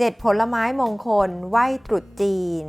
7 ผลไม้มงคลไหว้ตรุษจีน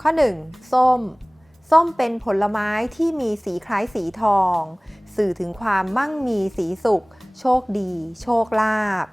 ข้อ 1. ส้ม ส้มเป็นผลไม้ที่มีสีคล้ายสีทอง สื่อถึงความมั่งมีสีสุข โชคดี โชคลาภ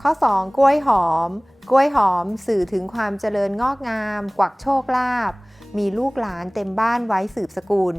ข้อ 2. กล้วยหอม กล้วยหอมสื่อถึงความเจริญงอกงาม กวักโชคลาภมีลูกหลานเต็มบ้านไว้สืบสกุล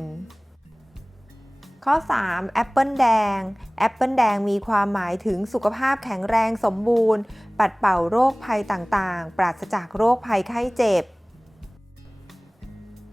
ข้อ 3. แอปเปิลแดง แอปเปิลแดงมีความหมายถึงสุขภาพแข็งแรงสมบูรณ์ ปัดเป่าโรคภัยต่างๆ ปราศจากโรคภัยไข้เจ็บ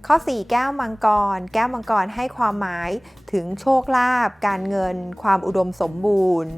ข้อ 4 แก้วมังกร แก้วมังกรให้ความหมายถึงโชคลาภการเงิน ความอุดมสมบูรณ์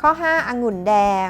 ข้อ 5 องุ่นแดง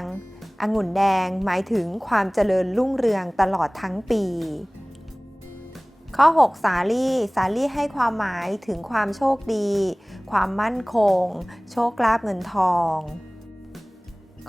องุ่นแดงหมายถึงความเจริญรุ่งเรืองตลอดทั้งปี ข้อ 6 สาลี่สาลี่ให้ความหมายถึงความโชคดี ความมั่นคง โชคลาภเงินทอง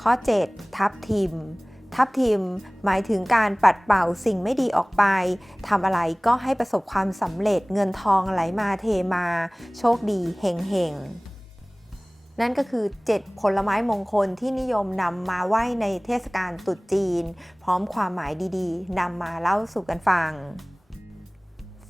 ข้อ 7 ทับทิม ทับทิมหมายถึงการปัดเป่าสิ่งไม่ดีออกไปทำอะไรก็ให้ประสบความสำเร็จเงินทองไหลมาเทมา โชคดีเฮงเฮงนั่นก็คือ 7 ผลไม้มงคลที่นิยมนำมาไหว้ในเทศกาลตรุษจีน พร้อมความหมายดีๆนำมาเล่าสู่กันฟัง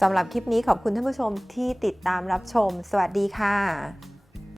สำหรับคลิปนี้ขอบคุณท่านผู้ชมที่ติดตามรับชม สวัสดีค่ะ